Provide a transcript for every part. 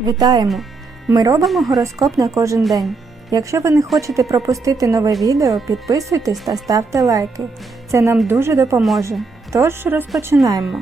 Вітаємо! Ми робимо гороскоп на кожен день. Якщо ви не хочете пропустити нове відео, підписуйтесь та ставте лайки. Це нам дуже допоможе. Тож розпочинаємо.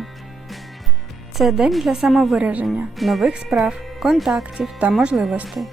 Це день для самовираження, нових справ, контактів та можливостей.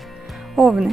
Овни.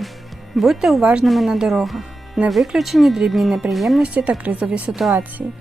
Будьте уважними на дорогах. Не виключені дрібні неприємності та кризові ситуації.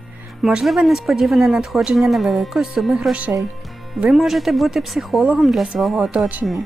Можливе несподіване надходження невеликої суми грошей. Ви можете бути психологом для свого оточення.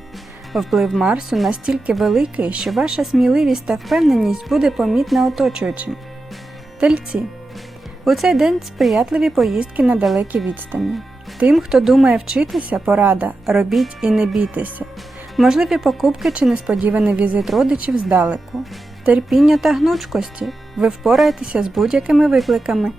Вплив Марсу настільки великий, що ваша сміливість та впевненість буде помітна оточуючим. Тельці. У цей день сприятливі поїздки на далекі відстані. Тим, хто думає вчитися, порада, робіть і не бійтеся. Можливі покупки чи несподіваний візит родичів здалеку. Терпіння та гнучкості. Ви впораєтеся з будь-якими викликами.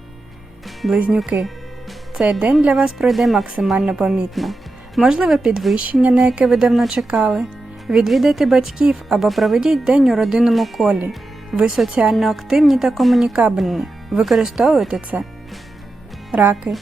Близнюки. Цей день для вас пройде максимально помітно. Можливе підвищення, на яке ви давно чекали. Відвідайте батьків або проведіть день у родинному колі. Ви соціально активні та комунікабельні. Використовуйте це. Раки.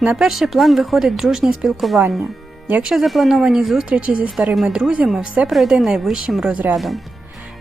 На перший план виходить дружнє спілкування. Якщо заплановані зустрічі зі старими друзями, все пройде найвищим розрядом.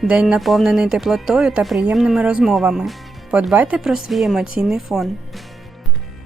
День наповнений теплотою та приємними розмовами. Подбайте про свій емоційний фон.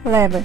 Леви.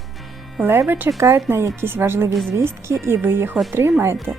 Леви чекають на якісь важливі звістки, і ви їх отримаєте.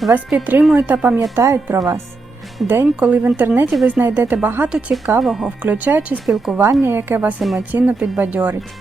Вас підтримують та пам'ятають про вас. День, коли в інтернеті ви знайдете багато цікавого, включаючи спілкування, яке вас емоційно підбадьорить.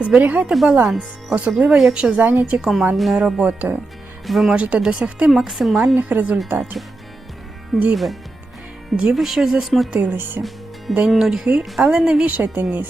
Зберігайте баланс, особливо якщо зайняті командною роботою. Ви можете досягти максимальних результатів. Діви. Діви щось засмутилися. День нудьги, але не вішайте ніс.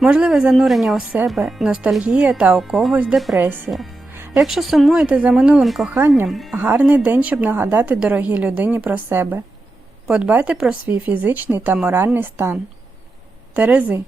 Можливе занурення у себе, ностальгія та у когось депресія. Якщо сумуєте за минулим коханням, гарний день, щоб нагадати дорогій людині про себе. Подбайте про свій фізичний та моральний стан. Терези.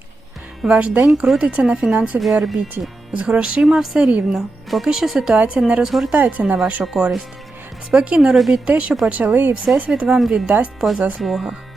Ваш день крутиться на фінансовій орбіті. З грошима все рівно, поки що ситуація не розгортається на вашу користь. Спокійно робіть те, що почали, і Всесвіт вам віддасть по заслугах.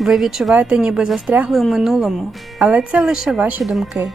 Ви відчуваєте, ніби застрягли у минулому, але це лише ваші думки.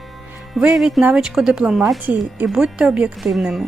Виявіть навичку дипломатії і будьте об'єктивними.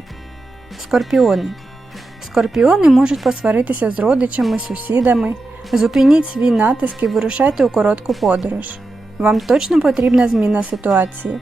Скорпіони. Скорпіони можуть посваритися з родичами, сусідами. Зупиніть свій натиск і вирушайте у коротку подорож. Вам точно потрібна зміна ситуації.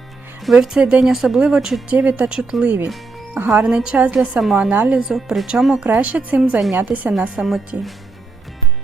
Ви в цей день особливо чуттєві та чутливі. Гарний час для самоаналізу, причому краще цим зайнятися на самоті.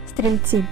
Стрільці.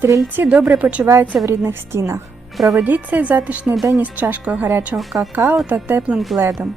Стрільці добре почуваються в рідних стінах. Проведіть цей затишний день із чашкою гарячого какао та теплим пледом.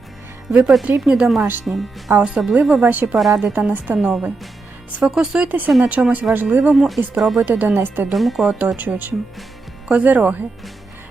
Ви потрібні домашнім, а особливо ваші поради та настанови. Сфокусуйтеся на чомусь важливому і спробуйте донести думку оточуючим. Козероги.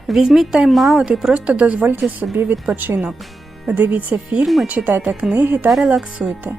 Візьміть тайм-аут і просто дозвольте собі відпочинок. Дивіться фільми, читайте книги та релаксуйте.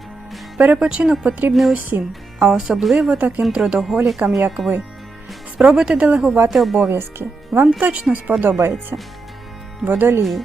Перепочинок потрібний усім, а особливо таким трудоголікам, як ви. Спробуйте делегувати обов'язки. Вам точно сподобається. Водолії.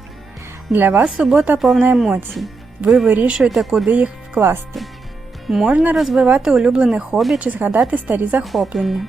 Для вас субота повна емоцій. Ви вирішуєте, куди їх вкласти. Можна розвивати улюблене хобі чи згадати старі захоплення.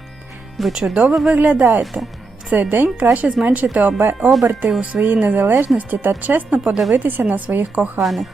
Ви чудово виглядаєте. В цей день краще зменшити обе- оберти у своїй незалежності та чесно подивитися на своїх коханих.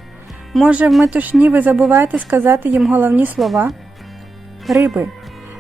Може, в метушні ви забуваєте сказати їм головні слова? Риби.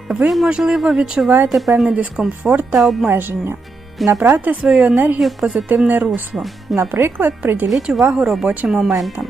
Ви, можливо, відчуваєте певний дискомфорт та обмеження. Направте свою енергію в позитивне русло. Наприклад, приділіть увагу робочим моментам.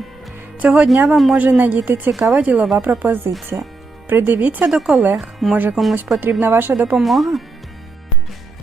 Цього дня вам може надійти цікава ділова пропозиція. Придивіться до колег, може комусь потрібна ваша допомога?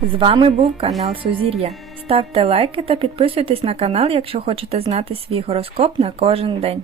З вами був канал Сузір'я. Ставте лайки та підписуйтесь на канал, якщо хочете знати свій гороскоп на кожен день.